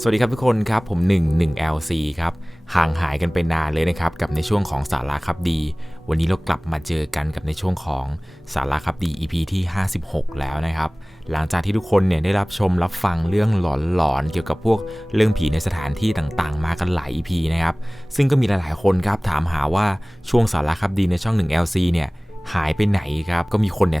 สวัสดีครับทุกคนครับผม 1 1 LC ครับห่างหายกันไปนานเลยนะครับกับในช่วงของสาระครับดี วันนี้เรากลับมาเจอกันกับในช่วงของสาระครับดี EP ที่ 56 แล้วนะครับ หลังจากที่ทุกคนเนี่ยได้รับชมรับฟังเรื่องหลอนๆเกี่ยวกับพวกเรื่องผีในสถานที่ต่างๆ มากันหลาย EP นะครับซึ่งก็มีหลายๆคนครับถามหาว่าช่วงสาระครับดีในช่อง 1 LC เนี่ย หายไปไหนครับก็มีคนเนี่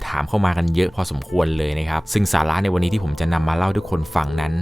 ยถามเข้ามากันเยอะพอสมควรเลยนะครับ ซึ่งสาระในวันนี้ที่ผมจะนำมาเล่าทุกคนฟังนั้น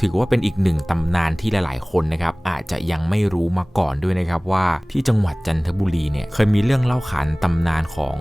ถือว่าเป็นอีกหนึ่งตำนานที่หลาย ๆ คนนะครับอาจจะยังไม่รู้มาก่อนด้วยนะครับว่าที่จังหวัดจันทบุรีเนี่ยเคยมีเรื่องเล่าขานตำนานของ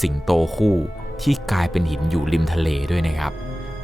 สิงโตคู่ที่กลายเป็นหินอยู่ริมทะเลด้วยนะครับ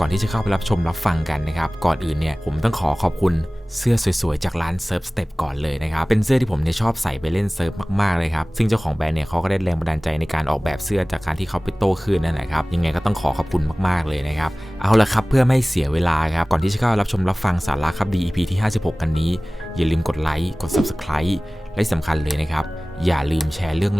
ก่อนที่จะเข้าไปรับชมรับฟังกันนะครับ ก่อนอื่นเนี่ยผมต้องขอขอบคุณเสื้อสวยๆ จากร้านเซิร์ฟสเต็ปก่อนเลยนะครับ เป็นเสื้อที่ผมเนี่ยชอบใส่ไปเล่นเซิร์ฟมากๆเลยครับ ซึ่งเจ้าของแบรนด์เนี่ยเขาก็ได้แรงบันดาลใจในการออกแบบเสื้อจากการที่เขาไปโต้คลื่นนั่นแหละครับ ยังไงก็ต้องขอขอบคุณมากๆเลยนะครับ เอาละครับเพื่อไม่เสียเวลาครับ ก่อนที่จะเข้ารับชมรับฟังสาระครับดี EP ที่ 56 กันนี้ อย่าลืมกดไลค์กด Subscribe และที่สำคัญเลยนะครับ อย่าลืมแชร์เรื่อง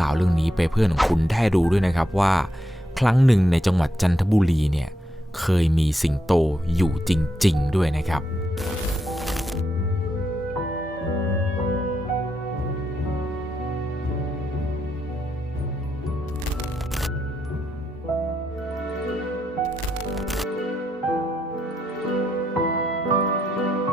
ราวเรื่องนี้ไปเพื่อนของคุณได้รู้ด้วยนะครับว่า ครั้งหนึ่งในจังหวัดจันทบุรีเนี่ย เคยมีสิงโตอยู่จริง ๆ ด้วยนะครับ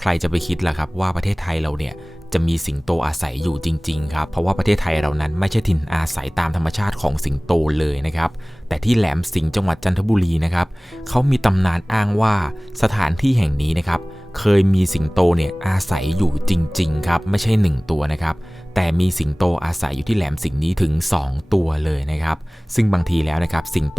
ใครจะไปคิดล่ะครับว่าประเทศไทยเราเนี่ย จะมีสิงโตอาศัยอยู่จริงๆครับเพราะว่าประเทศไทยเรานั้นไม่ใช่ถิ่นอาศัยตามธรรมชาติของสิงโตเลยนะครับ แต่ที่แหลมสิงห์จังหวัดจันทบุรีนะครับเขามีตำนานอ้างว่าสถานที่แห่งนี้นะครับ เคยมีสิงโตเนี่ยอาศัยอยู่จริง ๆ ครับ ไม่ใช่ 1 ตัวนะครับ แต่มีสิงโตอาศัยอยู่ที่แหลมสิงนี้ถึง 2 ตัวเลยนะครับ ซึ่งบางทีแล้วนะครับสิงโ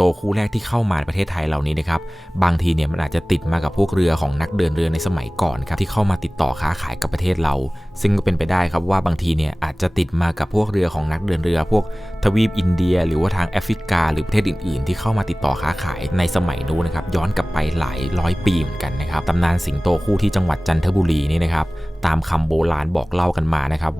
ตคู่แรกที่เข้ามาในประเทศไทยเหล่านี้นะครับบางทีเนี่ยมันอาจจะติดมากับพวกเรือของนักเดินเรือในสมัยก่อนครับที่เข้ามาติดต่อค้าขายกับประเทศเรา ซึ่งก็เป็นไปได้ครับว่าบางทีเนี่ยอาจจะติดมากับพวกเรือของนักเดินเรือ พวกทวีปอินเดีย หรือว่าทางแอฟริกา หรือประเทศอื่น ๆ ที่เข้ามาติดต่อค้าขายในสมัยนู้นนะครับย้อนกลับไปหลายร้อยปีเหมือนกันนะครับตำนานสิงโตคู่ที่จังหวัดจันทบุรีนี่นะครับตามคำโบราณบอกเล่ากันมานะครับ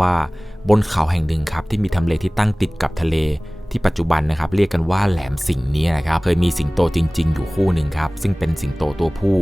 ว่าบนเขาแห่งหนึ่งครับที่มีทำเลที่ตั้งติดกับทะเลที่ปัจจุบันนะครับเรียกกันว่าแหลมสิงนี้นะครับเคยมีสิงโตจริง ๆ อยู่คู่หนึ่งครับซึ่งเป็นสิงโตตัวผู้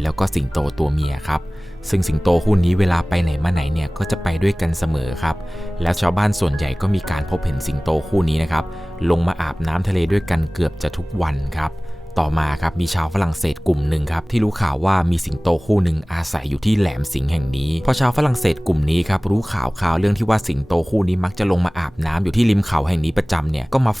แล้วก็สิงโตตัวเมียครับซึ่งสิงโตคู่นี้เวลาไปไหนมาไหนเนี่ยก็จะไปด้วยกันเสมอครับ แล้วชาวบ้านส่วนใหญ่ก็มีการพบเห็นสิงโตคู่นี้นะครับลงมาอาบน้ำทะเลด้วยกันเกือบจะทุกวันครับ ต่อมาครับมีชาวฝรั่งเศสกลุ่มหนึ่งครับที่รู้ข่าวว่ามีสิงโตคู่หนึ่งอาศัยอยู่ที่แหลมสิงห์แห่งนี้พอชาวฝรั่งเศสกลุ่มนี้ครับรู้ข่าวข่าวเรื่องที่ว่าสิงโตคู่นี้มักจะลงมาอาบน้ำอยู่ที่ริมเขาแห่งนี้ประจำเนี่ยก็มาเ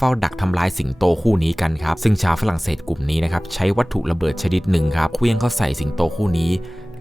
ฝ้าดักทำลายสิงโตคู่นี้กันครับซึ่งชาวฝรั่งเศสกลุ่มนี้นะครับใช้วัตถุระเบิดชนิดหนึ่งครับเคลื่องเข้าใส่สิงโตคู่นี้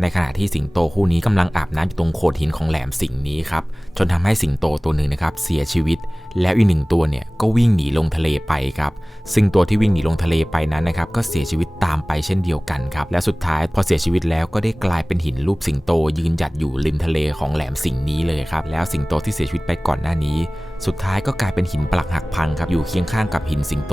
ในขณะที่สิงโตคู่นี้กำลังอาบน้ำอยู่ตรงโขดหินของแหลมสิงนี้ครับ จนทำให้สิงโตตัวหนึ่งนะครับเสียชีวิต แล้วอีกหนึ่งตัวเนี่ยก็วิ่งหนีลงทะเลไปครับ ซึ่งตัวที่วิ่งหนีลงทะเลไปนั้นนะครับก็เสียชีวิตตามไปเช่นเดียวกันครับ และสุดท้ายพอเสียชีวิตแล้วก็ได้กลายเป็นหินรูปสิงโตยืนหยัดอยู่ริมทะเลของแหลมสิงนี้เลยครับ แล้วสิงโตที่เสียชีวิตไปก่อนหน้านี้ สุดท้ายก็กลายเป็นหินปลักหักพังครับอยู่เคียงข้างกับหินสิงโต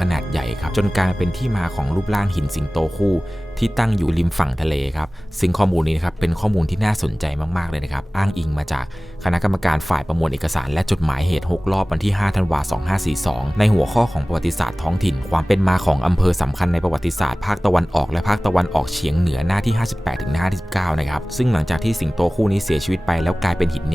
ขนาดใหญ่ครับ จนกลายเป็นที่มาของรูปร่างหินสิงโตคู่ ที่ตั้งอยู่ริมฝั่งทะเลครับ ซึ่งข้อมูลนี้นะครับเป็นข้อมูลที่น่าสนใจมากๆเลยนะครับ อ้างอิงมาจากคณะกรรมการฝ่ายประมวลเอกสารและจดหมายเหตุ 6 รอบวันที่ 5 ธันวาคม 2542 ในหัวข้อของประวัติศาสตร์ท้องถิ่น ความเป็นมาของอำเภอสำคัญในประวัติศาสตร์ภาคตะวันออกและภาคตะวันออกเฉียงเหนือหน้าที่ 58ถึงหน้าที่19นะครับ ซึ่งหลังจากที่สิงโตคู่นี้เสียชีวิตไปแล้วกลายเป็นหินเ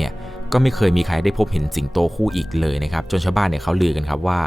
นี่ย ก็ไม่เคยมีใครได้พบเห็นสิงโตคู่อีกเลยนะครับ จนชาวบ้านเนี่ยเขาลือกันครับว่า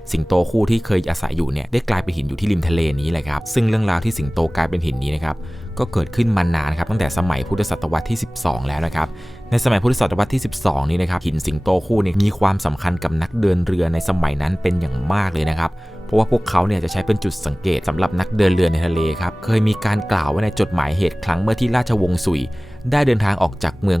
สิงโตคู่ที่เคยอาศัยอยู่เนี่ยได้กลายเป็นหินอยู่ที่ริมทะเลนี้แหละครับ ซึ่งเรื่องราวที่สิงโตกลายเป็นหินนี้นะครับก็เกิดขึ้นมานานครับตั้งแต่สมัยพุทธศตวรรษที่ 12 แล้วนะครับ ในสมัยพุทธศตวรรษที่ 12 นี้นะครับหินสิงโตคู่เนี่ยมีความสำคัญกับนักเดินเรือในสมัยนั้นเป็นอย่างมากเลยนะครับเพราะว่าพวกเขาเนี่ยจะใช้เป็นจุดสังเกตสำหรับนักเดินเรือในทะเลครับ เคยมีการกล่าวไว้ในจดหมายเหตุครั้งเมื่อที่ราชวงศ์สุย ได้เดินทางออกจากเมือง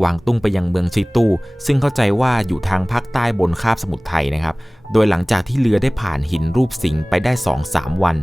กวางตุ้งไปยังเมืองชิตู้ ซึ่งเข้าใจว่าอยู่ทางภาคใต้บนคาบสมุทรไทยนะครับ โดยหลังจากที่เรือได้ผ่านหินรูปสิงไปได้ 2-3 วัน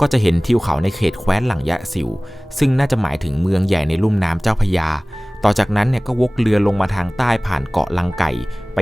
ก็จะเห็นทิวเขาในเขตแคว้นหลังยะสิว ซึ่งน่าจะหมายถึงเมืองใหญ่ในลุ่มน้ำเจ้าพยา ต่อจากนั้นเนี่ยก็วกเรือลงมาทางใต้ผ่านเกาะลังไก่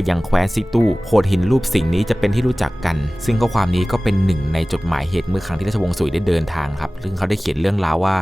ยังแคว้นซิตู้โขดหินรูปสิ่งนี้จะเป็นที่รู้จักกัน ซึ่งข้อความนี้ก็เป็นหนึ่งในจดหมายเหตุเมื่อครั้งที่ราชวงศ์สุยได้เดินทางครับซึ่งเขาได้เขียนเรื่องราวว่า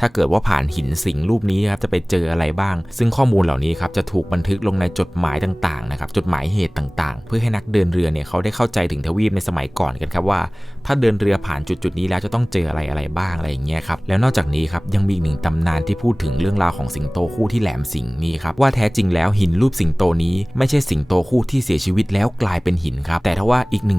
ถ้าเกิดว่าผ่านหินสิงรูปนี้ครับจะไปเจออะไรบ้าง ซึ่งข้อมูลเหล่านี้ครับจะถูกบันทึกลงในจดหมายต่างๆนะครับจดหมายเหตุต่างๆ เพื่อให้นักเดินเรือเนี่ยเขาได้เข้าใจถึงทวีปในสมัยก่อนกันครับว่า ถ้าเดินเรือผ่านจุดๆนี้แล้วจะต้องเจออะไรอะไรบ้างอะไรอย่างเงี้ยครับแล้วนอกจากนี้ครับยังมีอีกหนึ่งตำนานที่พูดถึงเรื่องราวของสิงโตคู่ที่แหลมสิงนี่ครับว่าแท้จริงแล้วหินรูปสิงโตนี้ไม่ใช่สิงโตคู่ที่เสียชีวิตแล้วกลายเป็นหินครับ แต่ถ้าว่าอีกหนึ่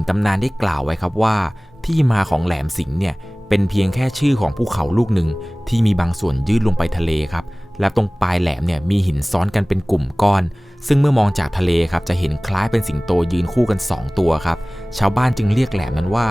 งตำนานได้กล่าวไว้ครับว่า ที่มาของแหลมสิงห์เนี่ยเป็นเพียงแค่ชื่อของภูเขาลูกหนึ่งที่มีบางส่วนยืดลงไปทะเลครับ และตรงปลายแหลมเนี่ยมีหินซ้อนกันเป็นกลุ่มก้อน ซึ่งเมื่อมองจากทะเลครับจะเห็นคล้ายเป็นสิงโตยืนคู่กัน 2 ตัวครับ ชาวบ้านจึงเรียกแหลมนั้นว่า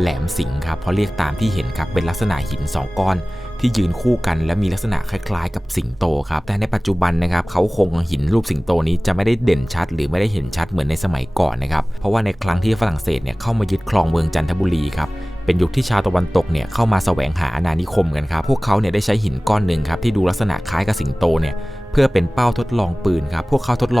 แหลมสิงครับเพราะเรียกตามที่เห็นครับเป็นลักษณะหิน 2 ก้อน ที่ยืนคู่กัน และมีลักษณะคล้าย ๆ กับสิงโตครับ แต่ในปัจจุบันนะครับเขาคงหินรูปสิงโตนี้จะไม่ได้เด่นชัด หรือไม่ได้เห็นชัดเหมือนในสมัยก่อนนะครับเพราะว่าในครั้งที่ฝรั่งเศสเนี่ยเข้ามายึดครองเมืองจันทบุรีครับเป็นยุคที่ชาวตะวันตกเนี่ยเข้ามาแสวงหาอาณานิคมกันครับพวกเขาเนี่ยได้ใช้หินก้อนหนึ่งครับที่ดูลักษณะคล้ายกับสิงโตเนี่ยเพื่อเป็นเป้าทดลองปืนครับพวกเขาทดล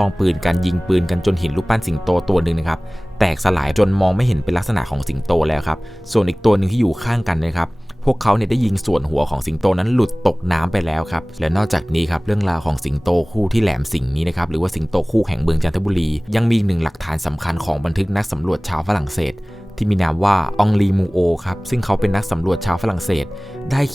องปืนกันยิงปืนกันจนหินรูปปั้นสิงโตตัวหนึ่งนะครับแตกสลายจนมองไม่เห็นเป็นลักษณะของสิงโตแล้วครับส่วนอีกตัวหนึ่งที่อยู่ข้างกันนะครับ พวกเขาเนี่ยได้ยิงส่วนหัวของสิงโตนั้นหลุดตกน้ำไปแล้วครับ และนอกจากนี้ครับเรื่องราวของสิงโตคู่ที่แหลมสิงนี้นะครับหรือว่าสิงโตคู่แห่งเมืองจันทบุรี ยังมีหนึ่งหลักฐานสำคัญของบันทึกนักสำรวจชาวฝรั่งเศสที่มีนามว่าองลีมูโอครับซึ่งเขาเป็นนักสำรวจชาวฝรั่งเศส ได้เ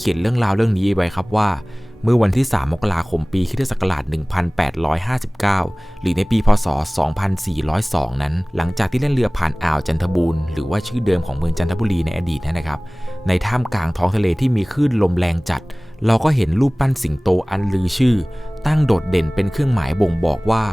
ขียนเรื่องราวเรื่องนี้ไว้ครับว่า เมื่อวันที่ 3 มกราคมปีคิศักราช1859 หรือในปีพศ 2402 นั้น หลังจากที่เล่นเรือผ่านอ่าวจันทบูรณ์หรือว่าชื่อเดิมของเมืองจันทบุรีในอดีตนะครับ ในท่ามกลางท้องทะเลที่มีคลื่นลมแรงจัด เราก็เห็นรูปปั้นสิงโตอันลือชื่อ ตั้งโดดเด่นเป็นเครื่องหมายบ่งบอกว่า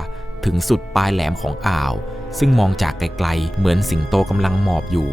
ถึงสุดปลายแหลมของอ่าว ซึ่งมองจากไกลๆ เหมือนสิงโตกำลังหมอบอยู่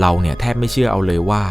เราเนี่ยแทบไม่เชื่อเอาเลยว่า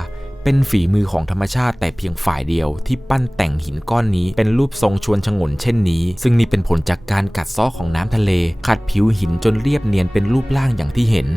เป็นฝีมือของธรรมชาติแต่เพียงฝ่ายเดียวที่ปั้นแต่งหินก้อนนี้เป็นรูปทรงชวนชงนเช่นนี้ ซึ่งนี่เป็นผลจากการกัดซ้อของน้ำทะเล ขัดผิวหินจนเรียบเนียนเป็นรูปร่างอย่างที่เห็น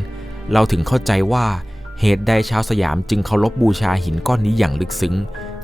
เราถึงเข้าใจว่าเหตุใดชาวสยามจึงเคารพบูชาหินก้อนนี้อย่างลึกซึ้ง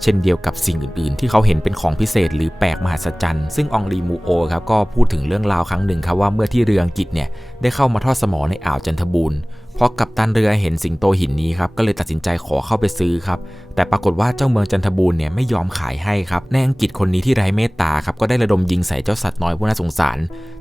เช่นเดียวกับสิ่งอื่นๆ ที่เขาเห็นเป็นของพิเศษหรือแปลกมหัศจรรย์ ซึ่งองรีมูโอครับก็พูดถึงเรื่องราวครั้งหนึ่งครับว่าเมื่อที่เรืออังกฤษเนี่ยได้เข้ามาทอดสมอในอ่าวจันทบูรณ์ พราะกัปตันเรือเห็นสิงโตหินนี้ครับก็เลยตัดสินใจขอเข้าไปซื้อครับแต่ปรากฏว่าเจ้าเมืองจันทบูรณ์เนี่ยไม่ยอมขายให้ครับในอังกฤษคนนี้ที่ไร้เมตตาครับก็ได้ระดมยิงใส่เจ้าสัตว์น้อยผู้น่าสงสาร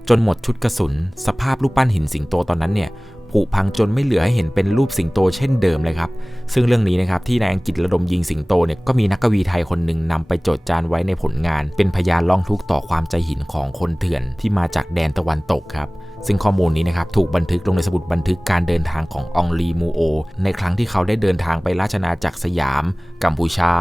จนหมดชุดกระสุน สภาพรูปปั้นหินสิงโตตอนนั้นเนี่ยผุพังจนไม่เหลือให้เห็นเป็นรูปสิงโตเช่นเดิมเลยครับ ซึ่งเรื่องนี้นะครับที่นายอังกฤษระดมยิงสิงโตเนี่ยก็มีนักกวีไทยคนหนึ่งนำไปจดจานไว้ในผลงาน เป็นพยานล่องทุกต่อความใจหินของคนเถื่อนที่มาจากแดนตะวันตกครับ ซึ่งข้อมูลนี้นะครับถูกบันทึกลงในสมุดบันทึกการเดินทางขององลีมูโอ ในครั้งที่เขาได้เดินทางไปราชนาจักรสยาม กัมพูชา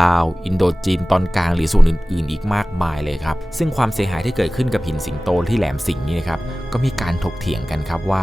ลาว อินโดจีน ตอนกลางหรือส่วนอื่น ๆ อีกมากมายเลยครับ ซึ่งความเสียหายที่เกิดขึ้นกับหินสิงโตที่แหลมสิงห์นี่นะครับก็มีการถกเถียงกันครับว่า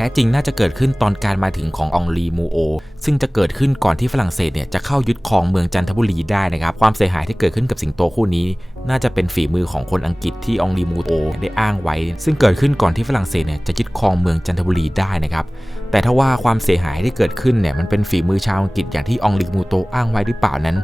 ท้จริงน่าจะเกิดขึ้นตอนการมาถึงขององลีมูโอ ซึ่งจะเกิดขึ้นก่อนที่ฝรั่งเศสเนี่ยจะเข้ายึดครองเมืองจันทบุรีได้นะครับ ความเสียหายที่เกิดขึ้นกับสิงโตคู่นี้ น่าจะเป็นฝีมือของคนอังกฤษที่องลีมูโอได้อ้างไว้ ซึ่งเกิดขึ้นก่อนที่ฝรั่งเศสเนี่ยจะยึดครองเมืองจันทบุรีได้นะครับ แต่ถ้าว่าความเสียหายที่เกิดขึ้นเนี่ยมันเป็นฝีมือชาวอังกฤษอย่างที่องลีมูโตอ้างไว้หรือเปล่านั้น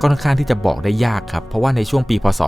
ก็ค่อนข้างที่จะบอกได้ยากครับ เพราะว่าในช่วงปีพศ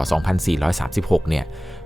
2436 เนี่ย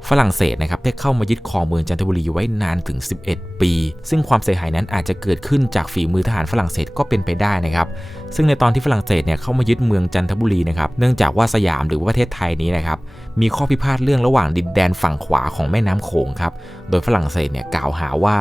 ฝรั่งเศสนะครับได้เข้ามายึดครองเมืองจันทบุรีไว้นานถึง 11 ปี ซึ่งความเสียหายนั้นอาจจะเกิดขึ้นจากฝีมือทหารฝรั่งเศสก็เป็นไปได้นะครับ ซึ่งในตอนที่ฝรั่งเศสเนี่ยเข้ามายึดเมืองจันทบุรีนะครับ เนื่องจากว่าสยามหรือว่าประเทศไทยนี้นะครับมีข้อพิพาทเรื่องระหว่างดินแดนฝั่งขวาของแม่น้ำโขงครับ โดยฝรั่งเศสเนี่ยกล่าวหาว่า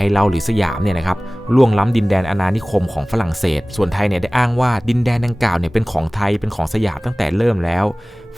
ยเราหรือสยามเนี่ยนะครับล่วงล้ำดินแดนอาณานิคมของฝรั่งเศส ส่วนไทยเนี่ยได้อ้างว่าดินแดนดังกล่าวเนี่ยเป็นของไทยเป็นของสยามตั้งแต่เริ่มแล้ว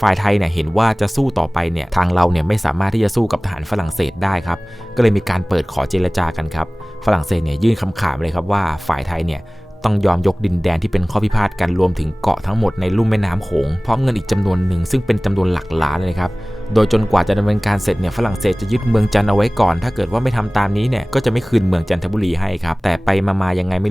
ฝ่ายไทยเนี่ยเห็นว่าจะสู้ต่อไปเนี่ยทางเราเนี่ยไม่สามารถที่จะสู้กับทหารฝรั่งเศสได้ครับก็เลยมีการเปิดขอเจรจากันครับฝรั่งเศสเนี่ยยื่นคำขาดเลยครับว่าฝ่ายไทยเนี่ย ต้องยอมยกดินแดนที่เป็นข้อพิพาทกันรวมถึงเกาะทั้งหมดในลุ่มแม่น้ำโขงพร้อมเงินอีกจำนวนหนึ่งซึ่งเป็นจำนวนหลักล้านเลยครับโดยจนกว่าจะดำเนินการเสร็จเนี่ยฝรั่งเศสจะยึดเมืองจันเอาไว้ก่อน ถ้าเกิดว่าไม่ทำตามนี้เนี่ยก็จะไม่คืนเมืองจันทบุรีให้ครับแต่ไปมาๆยังไงไม่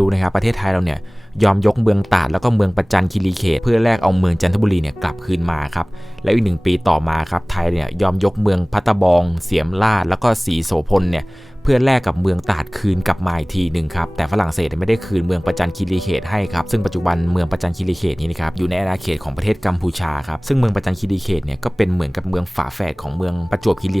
รู้นะครับประเทศไทยเราเนี่ยยอมยกเมืองตาดแล้วก็เมืองประจันคีรีเขตเพื่อแลกเอาเมืองจันทบุรีเนี่ยกลับคืนมาครับแล้วอีกหนึ่งปีต่อมาครับไทยเนี่ยยอมยกเมืองพัตตบอง เสียมราชแล้วก็สีโสพลเนี่ย เพื่อแลกกับเมืองตาดคืนกลับมาอีกทีหนึ่งครับแต่ฝรั่งเศสไม่ได้คืนเมืองประจันคีรีเขตให้ครับซึ่งปัจจุบันเมืองประจันคีรีเขตนี้นะครับอยู่ในอาณาเขตของประเทศกัมพูชาครับซึ่งเมืองประจันคีรีเขตเนี่ยก็เป็นเหมือนกับเมืองฝาแฝดของเมืองประจวบคีรี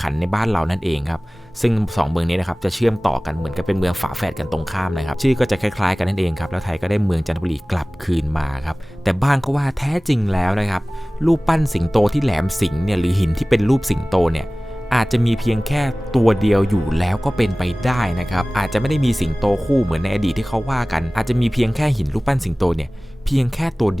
ขันในบ้านเรานั่นเองครับซึ่งสองเมืองนี้นะครับจะเชื่อมต่อกันเหมือนกับเป็นเมืองฝาแฝดกันตรงข้ามนะครับชื่อก็จะคล้ายๆกันนั่นเองครับแล้วไทยก็ได้เมืองจันทบุรีกลับคืนมาครับแต่บ้างก็ว่าแท้จริงแล้วนะครับรูปปั้นสิงโตที่แหลมสิงเนี่ยหรือหินที่เป็นรูปสิงโตเนี่ย อาจจะมีเพียงแค่ตัวเดียวอยู่แล้วก็เป็นไปได้นะครับอาจจะไม่ได้มีสิงโตคู่เหมือนในอดีตที่เขาว่ากัน อาจจะมีเพียงแค่หินรูปปั้นสิงโตเนี่ยเพียงแค่ตัวเ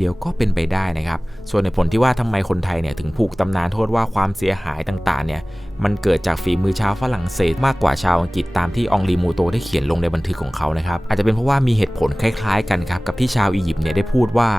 ดียวก็เป็นไปได้นะครับ ส่วนในผลที่ว่าทำไมคนไทยเนี่ยถึงผูกตำนานโทษว่าความเสียหายต่างๆเนี่ยมันเกิดจากฝีมือชาวฝรั่งเศสมากกว่าชาวอังกฤษตามที่องลีมูโตได้เขียนลงในบันทึกของเขานะครับอาจจะเป็นเพราะว่ามีเหตุผลคล้ายๆ กันครับกับที่ชาวอียิปต์เนี่ยได้พูดว่า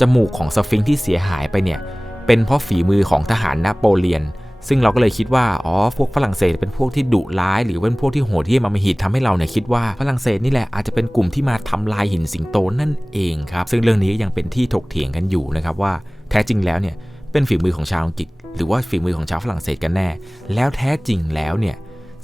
จมูกของสฟิงค์ที่เสียหายไปเนี่ยเป็นเพราะฝีมือของทหารนโปเลียน ซึ่งเราก็เลยคิดว่า อ๋อ พวกฝรั่งเศสเป็นพวกที่ดุร้าย หรือเป็นพวกที่โหดที่มามาหิตทำให้เราเนี่ยคิดว่าฝรั่งเศสนี่แหละอาจจะเป็นกลุ่มที่มาทำลายหินสิงโตนั่นเองครับ ซึ่งเรื่องนี้ยังเป็นที่ถกเถียงกันอยู่นะครับว่าแท้จริงแล้วเนี่ยเป็นฝีมือของชาวอังกฤษ หรือว่าฝีมือของชาวฝรั่งเศสกันแน่ แล้วแท้จริงแล้วเนี่ย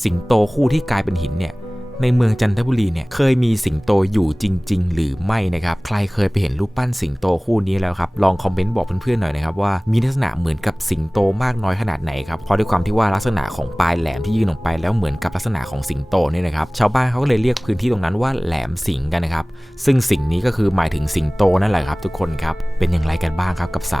สิงโตคู่ที่กลายเป็นหินเนี่ย ในเมืองจันทบุรีเนี่ยเคยมีสิงโตอยู่จริง ๆ หรือไม่นะครับ ใครเคยไปเห็นรูปปั้นสิงโตคู่นี้แล้วครับ ลองคอมเมนต์บอกเพื่อนๆหน่อยนะครับว่ามีลักษณะเหมือนกับสิงโตมากน้อยขนาดไหนครับเพราะด้วยความที่ว่าลักษณะของปลายแหลมที่ยื่นออกไปแล้วเหมือนกับลักษณะของสิงโตเนี่ยนะครับชาวบ้านเขาก็เลยเรียกพื้นที่ตรงนั้นว่าแหลมสิงกันนะครับซึ่งสิ่งนี้ก็คือหมายถึงสิงโตนั่นแหละครับทุกคนครับเป็นอย่างไรกันบ้างครับกับสา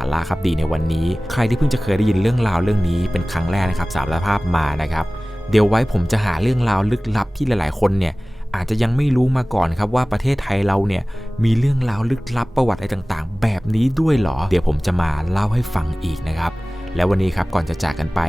ระครับดีในวันนี้ ใครที่เพิ่งจะเคยได้ยินเรื่องราวเรื่องนี้เป็นครั้งแรกนะครับสารภาพมานะครับ เดี๋ยวไว้ผมจะหาเรื่องราวลึกลับที่หลาย ๆ คนเนี่ยอาจจะยังไม่รู้มาก่อนครับว่าประเทศไทยเราเนี่ยมีเรื่องราวลึกลับประวัติอะไรต่างๆ แบบนี้ด้วยหรอ เดี๋ยวผมจะมาเล่าให้ฟังอีกนะครับ แล้ววันนี้ครับก่อนจะจากกันไป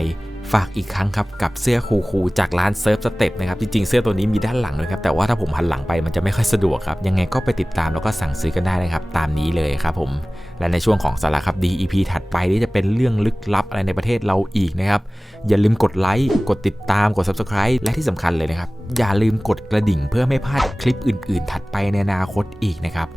ฝากอีกครั้งครับกับเสื้อคูลๆจากร้านเซิร์ฟสเต็ปนะครับจริงๆเสื้อตัวนี้มีด้านหลังด้วยครับแต่ว่าถ้าผมหันหลังไปมันจะไม่ค่อยสะดวกครับยังไงก็ไปติดตามแล้วก็สั่งซื้อกันได้นะครับตามนี้เลยครับผมและในช่วงของสาระครับดี EP ถัดไปที่จะเป็นเรื่องลึกลับอะไรในประเทศเราอีกนะครับอย่าลืมกดไลค์กดติดตามกด Subscribe และที่สำคัญเลยนะครับอย่าลืมกดกระดิ่งเพื่อไม่พลาดคลิปอื่น ๆ ถัดไปในอนาคตอีกนะครับ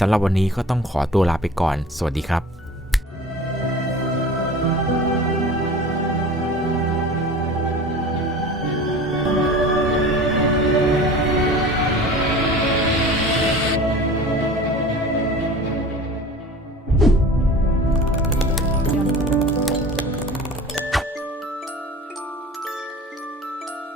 สำหรับวันนี้ก็ต้องขอตัวลาไปก่อน สวัสดีครับ